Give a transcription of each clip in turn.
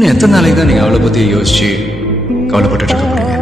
இன்னும் எத்தனை நாளைக்கு தான் நீங்க அவளை பத்தி யோசிச்சு கவலைப்பட்டு இருக்க போறீங்க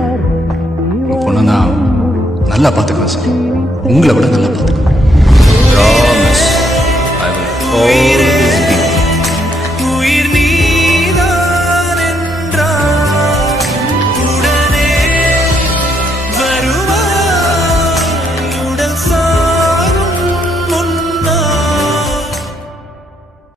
உங்க பொண்ணை நான் நல்லா பார்த்துக்குவேன் சார். உங்களை விட நல்லா பார்த்துக்குவேன்